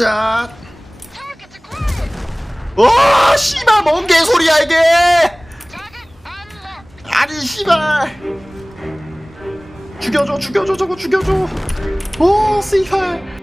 acquired. 와, 씨발 뭔 개소리야 이게? 아니 씨발. 죽여줘, 죽여줘, 저거 죽여줘. 오, 씨발.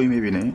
또 이 맵이네.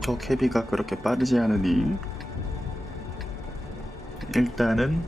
저 캐비가 그렇게 빠르지 않으니 일단은.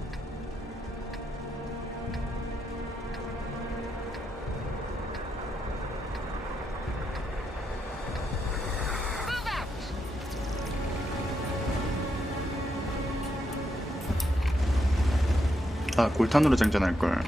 아 골탄으로 장전할 걸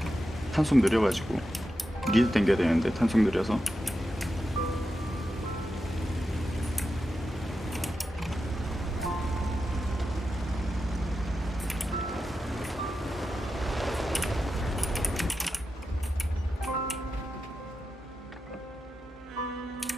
탄속 느려가지고 리드 땡겨야 되는데 탄속 느려서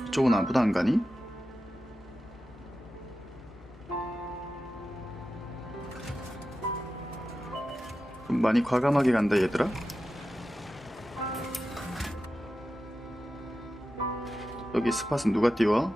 이쪽은 아무도 안 가니? 좀 많이 과감하게 간다 얘들아 여기 스팟은 누가 띄워?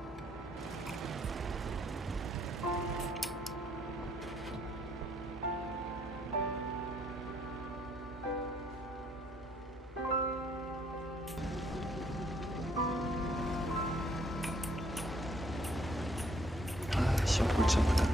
아 시험 골치 아프다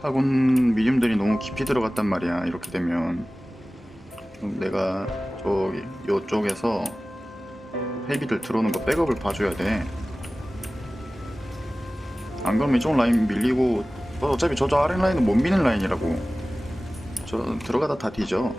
학원 미디움들이 너무 깊이 들어갔단 말이야 이렇게 되면 내가 저기 요쪽에서 헤비들 들어오는 거 백업을 봐줘야 돼. 안 그러면 이쪽 라인 밀리고 어, 어차피 저저 아래 라인은 못 미는 라인이라고. 저 들어가다 다 뒤져.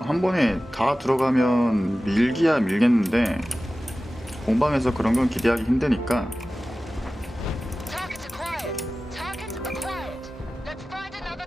한 번에 다 들어가면 밀기야 밀겠는데 공방에서 그런 건 기대하기 힘드니까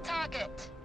Target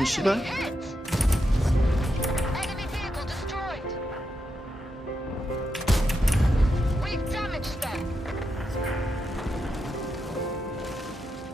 아니 씨발.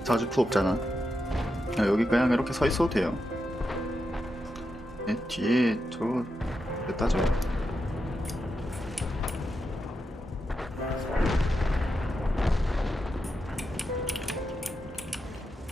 자주프 없잖아. 야, 여기 그냥 이렇게 서 있어도 돼요. 네, 뒤에 됐다 저거.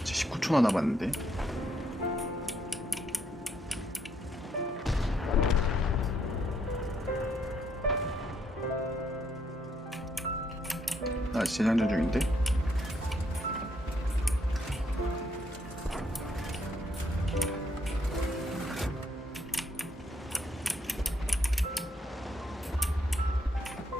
이제 19초나 남았는데. 나 재장전 중인데.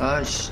아이씨.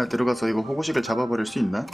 야 들어가서 이거 호구식을 잡아버릴 수 있나?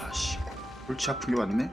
아씨 골치 아픈 게 왔네.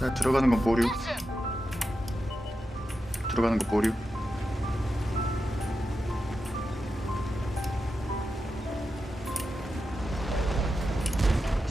자 들어가는 건 보류. 들어가는 거 보류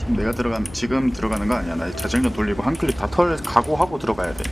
지금 내가 들어간 지금 들어가는 거 아니야. 나 자전거 돌리고 한 클립 다 털 각오하고 들어가야 돼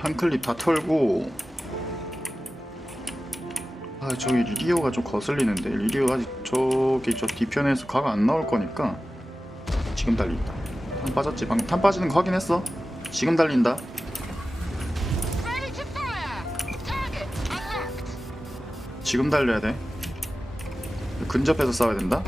한 클립 다 털고 아 저기 리디오가 좀 거슬리는데. 리디오 아직 저기 저 뒤편에서 각 안 나올 거니까 지금 달린다. 탄 빠졌지? 방금 탄 빠지는 거 확인했어? 지금 달린다. 지금 달려야 돼. 근접해서 싸워야 된다?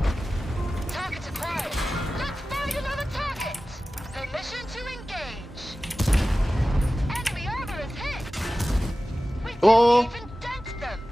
어?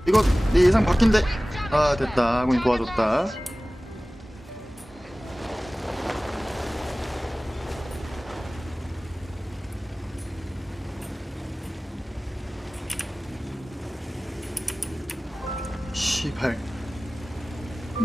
이거 내 예상 바뀐데? 아 됐다. 아군이 도와줬다.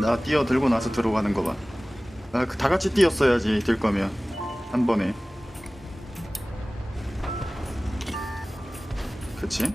나 뛰어들고 나서 들어가는 거 봐. 아, 그 다 같이 뛰었어야지 들 거면. 한 번에. 그치?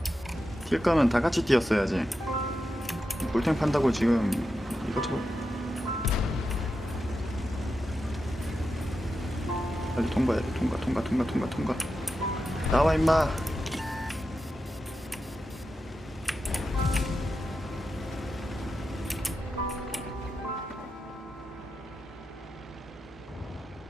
뛸 거면 다 같이 뛰었어야지. 볼탱 판다고 지금 이것저것. 빨리 통과해야 돼. 통과 통과 통과 통과 통과. 나와 임마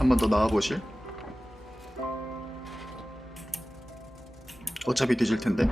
한 번 더 나와 보실 어차피 뒤질 텐데.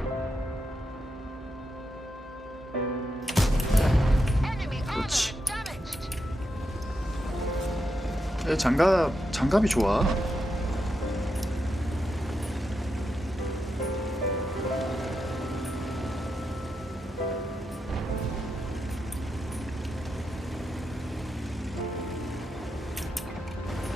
에, 장갑 장갑이 좋아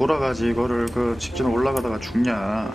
돌아가지 이거를 그 직진 올라가다가 죽냐.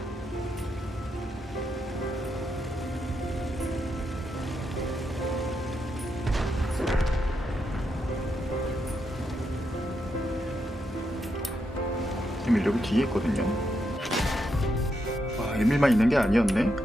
에밀 여기 뒤에 있거든요. 아 에밀만 있는 게 아니었네.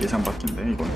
예상 바뀐데 이건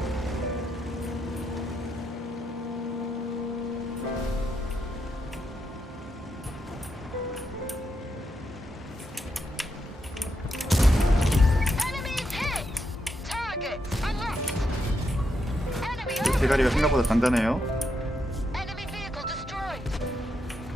대가리가 생각보다 단단해요.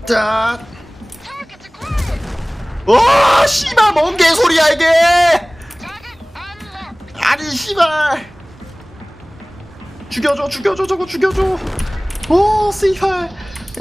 짠! 오 씨발 뭔 개소리야 이게. 아니 씨발. 죽여줘 죽여줘 저거 죽여줘. 오 씨발.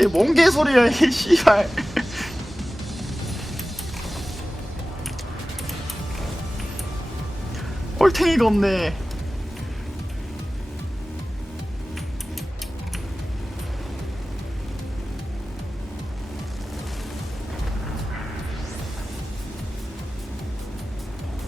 이뭔 개소리야 이 씨발. 꼴탱이가 없네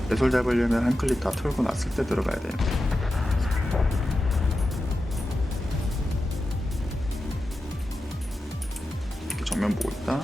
배솔 잡으려면 한 클릭 다 털고 났을 때 들어가야 돼요. 정면 보고 있다.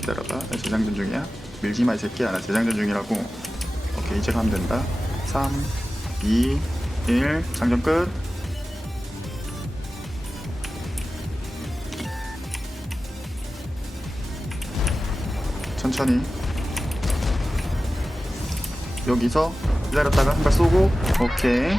기다려봐. 나 재장전 중이야. 밀지 마, 이 새끼야. 나 재장전 중이라고. 오케이, 이제 가면 된다. 3, 2, 1. 장전 끝. 천천히. 여기서 기다렸다가 한 발 쏘고 오케이.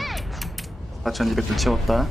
4200들 채웠다.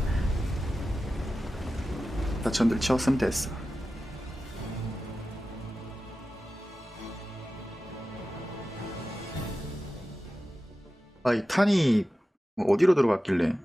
4000들 채웠으면 됐어. 아 이 탄이 어디로 들어갔길래?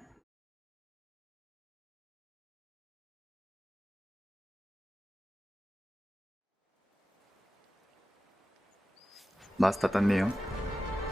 마스터 땄네요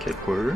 개꿀.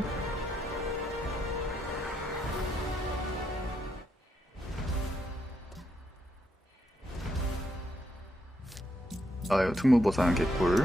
아유 특무보상 개꿀.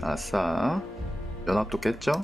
아싸. 연합도 깼죠?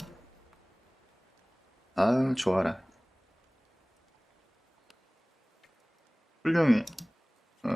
아유 좋아라. 훌륭해. 어.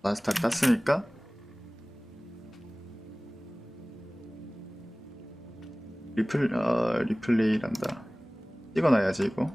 마스터 땄으니까 리플 어 리플레이란다. 찍어놔야지 이거.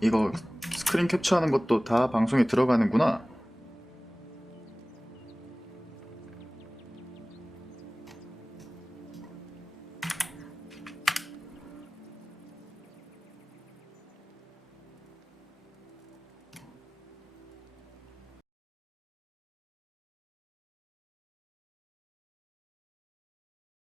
이거 스크린 캡처하는 것도 다 방송에 들어가는구나